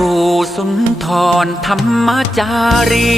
รูสุนทรธรรมจารี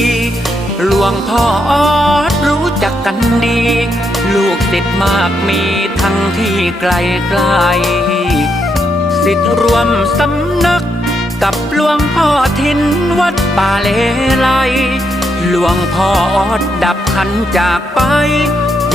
หลวงพ่อออดรู้จักกันดี ลูกติดมากมีทั้งที่ไกลไกลสิทธิ์รวมสำนักกับหลวงพ่อทินวัดป่าเลไลหลวงพ่อออดดับขันจากไป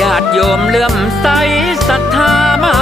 ญาติโยมเลื่อมใสศรัทธามา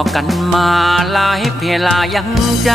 อกันมาหลายเพลายังจ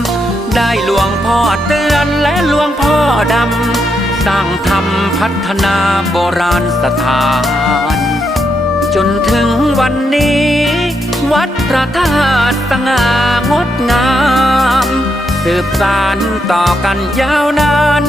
ำ ได้หลวงพ่อเตือนและหลวงพ่อดำ สร้างธรรมพัฒนาโบราณสถาน จนถึงวันนี้ วัดพระธาตุสง่างดงาม สืบสานต่อกันยาวนาน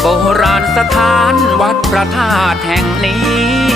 โบราณสถานวัดพระธาตุแห่งนี้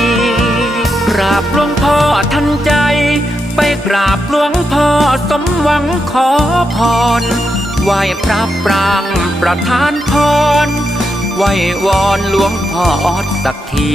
กราบหลวงพ่อทันใจ กราบหลวงพ่อสมหวังขอพร ไหว้พระปรางประทานพร ไหว้วอนหลวงพ่อออดสักที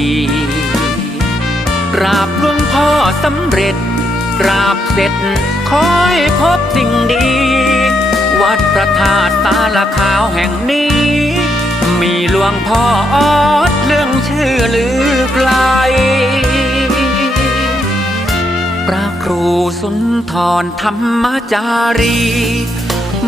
กราบหลวงพ่อสำเร็จ กราบเสร็จคอยพบสิ่งดี วัดพระธาตุตาละขาวแห่งนี้ มีหลวงพ่อออดเรื่องชื่อลือ สุนทรธรรมจารี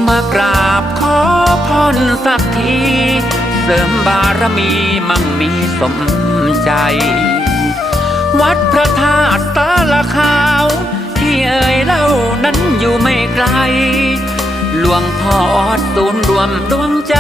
มากราบขอพรสักที เสริมบารมีมั่งมีสมใจ วัดพระธาตุสาละขาว ที่เอ่ยเล่านั้นอยู่ไม่ไกล หลวงพ่ออดตูนรวมดวงใจ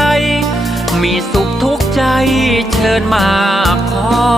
มีสุขทุกใจเชิญมาขอ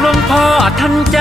หลวงพ่อทันใจ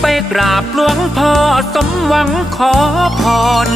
ไปกราบหลวงพ่อสมหวังขอพร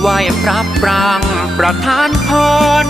ไหวพระปรางประทานพร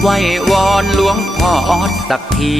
ไหววอนหลวงพ่อออดสักที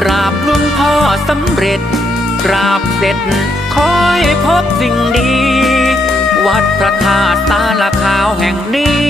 กราบหลวงพ่อสำเร็จ กราบเสร็จคอยพบสิ่งดี วัดพระธาตุตาละขาวแห่งนี้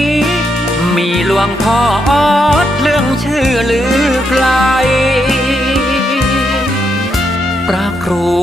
มีหลวงพ่อออดเรื่องชื่อลือ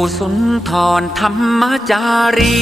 ครูสุนทรธรรมจารี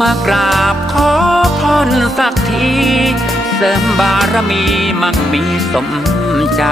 มากราบขอพรสักที เสริมบารมีมั่งมีสมใจ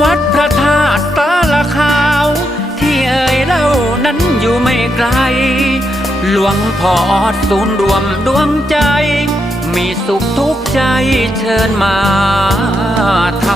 วัดพระธาตุตาละขาว ที่เอ่ยเล่านั้นอยู่ไม่ไกล หลวงพ่อศูนย์รวมดวงใจ มีสุขทุกใจเชิญมาทำ